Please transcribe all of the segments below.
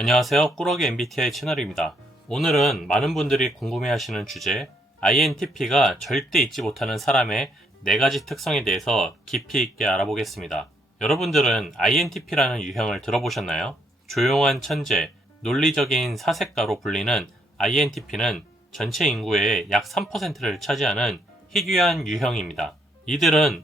안녕하세요. 꾸러기 MBTI 채널입니다. 오늘은 많은 분들이 궁금해하시는 주제 INTP가 절대 잊지 못하는 사람의 네 가지 특성에 대해서 깊이 있게 알아보겠습니다. 여러분들은 INTP라는 유형을 들어보셨나요? 조용한 천재, 논리적인 사색가로 불리는 INTP는 전체 인구의 약 3%를 차지하는 희귀한 유형입니다. 이들은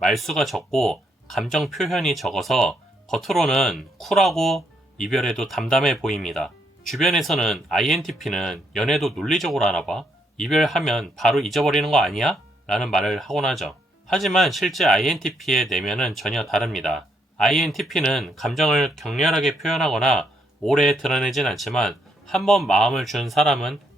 말수가 적고 감정 표현이 적어서 겉으로는 쿨하고 이별에도 담담해 보입니다. 주변에서는 INTP는 연애도 논리적으로 하나 봐. 이별하면 바로 잊어버리는 거 아니야? 라는 말을 하곤 하죠. 하지만 실제 INTP의 내면은 전혀 다릅니다. INTP는 감정을 격렬하게 표현하거나 오래 드러내진 않지만 한 번 마음을 준 사람은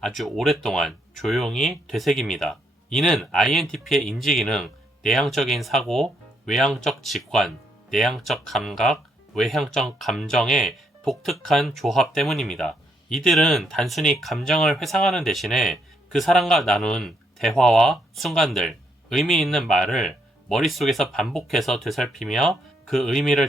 아주 오랫동안 조용히 되새깁니다. 이는 INTP의 인지 기능, 내향적인 사고, 외향적 직관, 내향적 감각, 외향적 감정의 독특한 조합 때문입니다. 이들은 단순히 감정을 회상하는 대신에 그 사람과 나눈 대화와 순간들, 의미 있는 말을 머릿속에서 반복해서 되살피며 그 의미를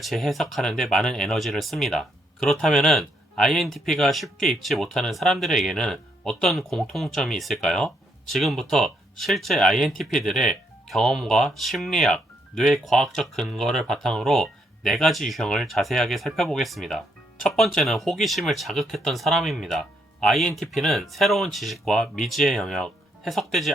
재해석하는데 많은 에너지를 씁니다. 그렇다면 INTP가 쉽게 잊지 못하는 사람들에게는 어떤 공통점이 있을까요? 지금부터 실제 INTP들의 경험과 심리학, 뇌 과학적 근거를 바탕으로 네 가지 유형을 자세하게 살펴보겠습니다. 첫 번째는 호기심을 자극했던 사람입니다. INTP는 새로운 지식과 미지의 영역, 해석되지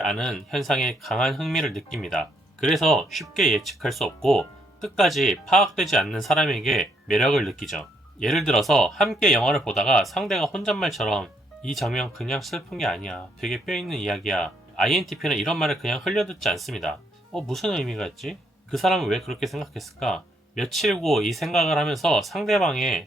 않은 현상에 강한 흥미를 느낍니다. 그래서 쉽게 예측할 수 없고 끝까지 파악되지 않는 사람에게 매력을 느끼죠. 예를 들어서 함께 영화를 보다가 상대가 혼잣말처럼 이 장면 그냥 슬픈 게 아니야. 되게 뼈 있는 이야기야. INTP는 이런 말을 그냥 흘려듣지 않습니다. 어, 무슨 의미가 있지? 그 사람은 왜 그렇게 생각했을까? 며칠고 이 생각을 하면서 상대방의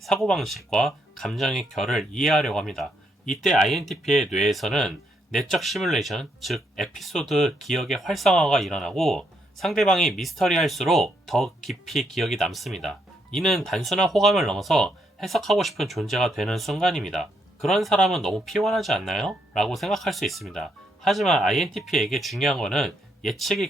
사고방식과 감정의 결을 이해하려고 합니다. 이때 INTP의 뇌에서는 내적 시뮬레이션, 즉 에피소드 기억의 활성화가 일어나고 상대방이 미스터리할수록 더 깊이 기억이 남습니다. 이는 단순한 호감을 넘어서 해석하고 싶은 존재가 되는 순간입니다. 그런 사람은 너무 피곤하지 않나요? 라고 생각할 수 있습니다. 하지만 INTP에게 중요한 것은 예측이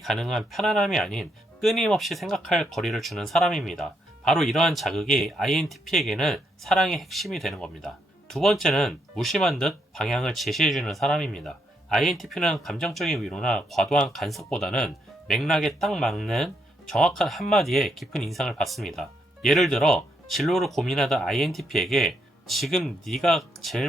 가능한 편안함이 아닌 끊임없이 생각할 거리를 주는 사람입니다. 바로 이러한 자극이 INTP에게는 사랑의 핵심이 되는 겁니다. 두 번째는 무심한 듯 방향을 제시해주는 사람입니다. INTP는 감정적인 위로나 과도한 간섭보다는 맥락에 딱 맞는 정확한 한마디에 깊은 인상을 받습니다. 예를 들어 진로를 고민하던 INTP에게 지금 네가 제일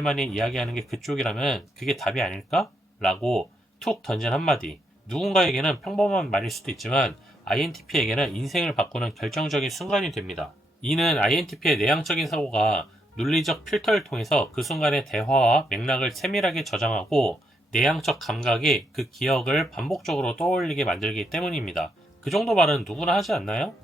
많이 이야기하는 게 그쪽이라면 그게 답이 아닐까? 라고 툭 던진 한마디. 누군가에게는 평범한 말일 수도 있지만 INTP에게는 인생을 바꾸는 결정적인 순간이 됩니다. 이는 INTP의 내향적인 사고가 논리적 필터를 통해서 그 순간의 대화와 맥락을 세밀하게 저장하고 내향적 감각이 그 기억을 반복적으로 떠올리게 만들기 때문입니다. 그 정도 말은 누구나 하지 않나요?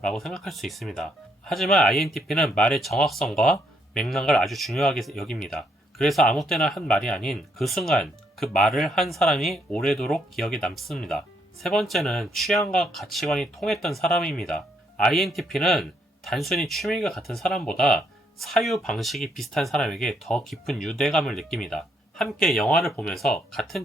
라고 생각할 수 있습니다. 하지만 INTP는 말의 정확성과 맥락을 아주 중요하게 여깁니다. 그래서 아무 때나 한 말이 아닌 그 순간 그 말을 한 사람이 오래도록 기억에 남습니다. 세 번째는 취향과 가치관이 통했던 사람입니다. INTP는 단순히 취미가 같은 사람보다 사유 방식이 비슷한 사람에게 더 깊은 유대감을 느낍니다. 함께 영화를 보면서 같은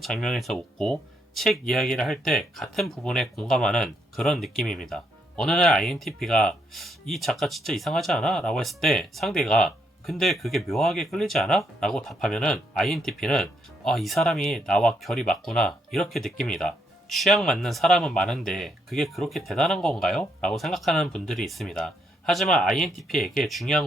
장면에서 웃고 책 이야기를 할 때 같은 부분에 공감하는 그런 느낌입니다. 어느 날 INTP가 이 작가 진짜 이상하지 않아? 라고 했을 때 상대가 근데 그게 묘하게 끌리지 않아? 라고 답하면은 INTP는 아, 이 사람이 나와 결이 맞구나. 이렇게 느낍니다. 취향 맞는 사람은 많은데 그게 그렇게 대단한 건가요? 라고 생각하는 분들이 있습니다. 하지만 INTP에게 중요한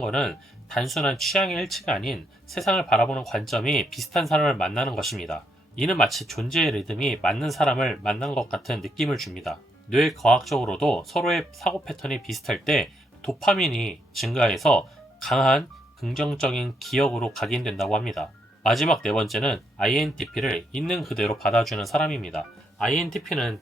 거는 단순한 취향의 일치가 아닌 세상을 바라보는 관점이 비슷한 사람을 만나는 것입니다. 이는 마치 존재의 리듬이 맞는 사람을 만난 것 같은 느낌을 줍니다. 뇌 과학적으로도 서로의 사고 패턴이 비슷할 때 도파민이 증가해서 강한 긍정적인 기억으로 각인된다고 합니다. 마지막 네 번째는 INTP를 있는 그대로 받아주는 사람입니다. INTP는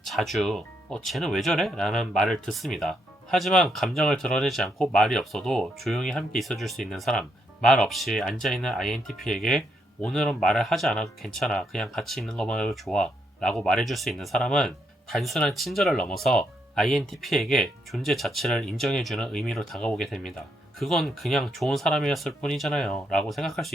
자주 어, 쟤는 왜 저래? 라는 말을 듣습니다. 하지만 감정을 드러내지 않고 말이 없어도 조용히 함께 있어줄 수 있는 사람, 말 없이 앉아있는 INTP에게 오늘은 말을 하지 않아도 괜찮아. 그냥 같이 있는 것만으로 좋아. 라고 말해줄 수 있는 사람은 단순한 친절을 넘어서 INTP에게 존재 자체를 인정해주는 의미로 다가오게 됩니다. 그건 그냥 좋은 사람이었을 뿐이잖아요. 라고 생각할 수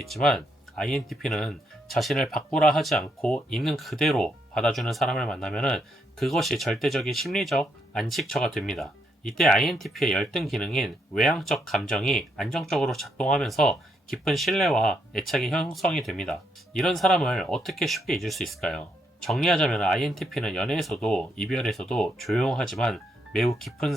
있지만 INTP는 자신을 바꾸라 하지 않고 있는 그대로 받아주는 사람을 만나면 그것이 절대적인 심리적 안식처가 됩니다. 이때 INTP의 열등 기능인 외향적 감정이 안정적으로 작동하면서 깊은 신뢰와 애착이 형성이 됩니다. 이런 사람을 어떻게 쉽게 잊을 수 있을까요? 정리하자면 INTP는 연애에서도 이별에서도 조용하지만 매우 깊은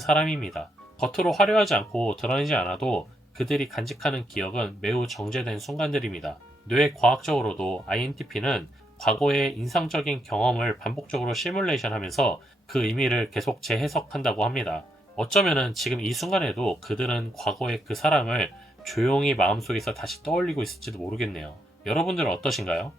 사람입니다. 겉으로 화려하지 않고 드러내지 않아도 그들이 간직하는 기억은 매우 정제된 순간들입니다. 뇌 과학적으로도 INTP는 과거의 인상적인 경험을 반복적으로 시뮬레이션 하면서 그 의미를 계속 재해석한다고 합니다. 어쩌면은 지금 이 순간에도 그들은 과거의 그 사람을 조용히 마음속에서 다시 떠올리고 있을지도 모르겠네요. 여러분들은 어떠신가요?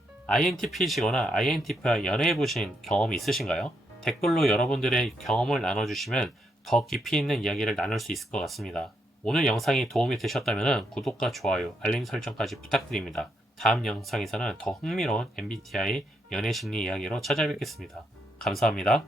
INTP시거나 INTP와 연애해보신 경험이 있으신가요? 댓글로 여러분들의 경험을 나눠주시면 더 깊이 있는 이야기를 나눌 수 있을 것 같습니다. 오늘 영상이 도움이 되셨다면 구독과 좋아요, 알림 설정까지 부탁드립니다. 다음 영상에서는 더 흥미로운 MBTI 연애 심리 이야기로 찾아뵙겠습니다. 감사합니다.